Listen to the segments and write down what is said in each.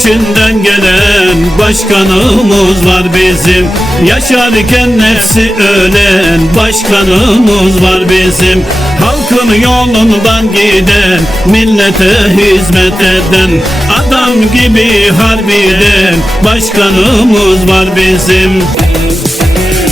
içinden gelen başkanımız var bizim. Yaşarken nefsi ölen başkanımız var bizim. Halkın yolundan giden millete hizmet eden Adam gibi harbiden başkanımız var bizim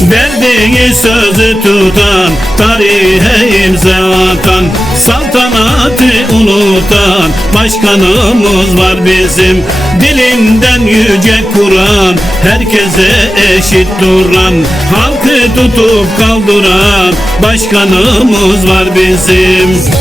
Verdiği sözü tutan, tarihe imza atan Saltanatı unutan başkanımız var bizim. Dilinden yüce Kur'an, herkese eşit duran Halkı tutup kaldıran başkanımız var bizim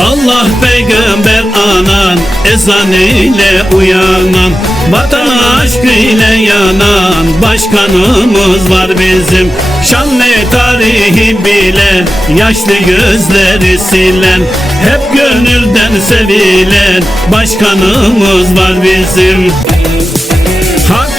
Allah peygamber anan ezan ile uyanan Vatan aşkıyla yanan başkanımız var bizim. Şanlı tarihi bilen yaşlı gözleri silen Hep gönülden sevilen başkanımız var bizim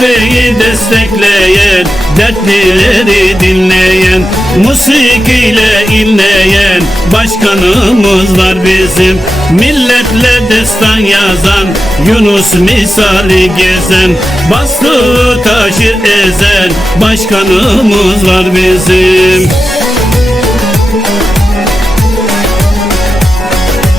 Haklıyı destekleyen, dertlileri dinleyen, musikiyle inleyen başkanımız var bizim. Milletle destan yazan, Yunus misali gezen, bastığı taşı ezen başkanımız var bizim.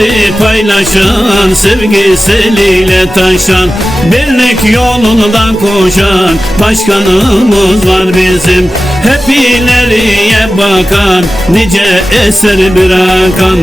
Acıları paylaşan, sevgisiyle taşan Birlik yolundan koşan başkanımız var bizim. Hep ileriye bakan, nice eser bırakan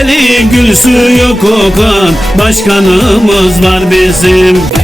Eli gül suyu kokan başkanımız var bizim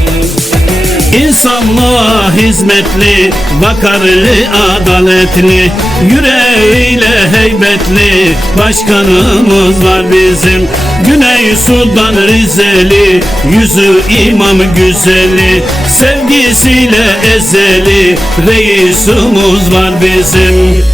İnsanlığa hizmetli, vakarlı, adaletli, yüreğiyle heybetli başkanımız var bizim. Güney Sudan Rizeli, yüzü imam güzeli, sevgisiyle ezeli reisimiz var bizim.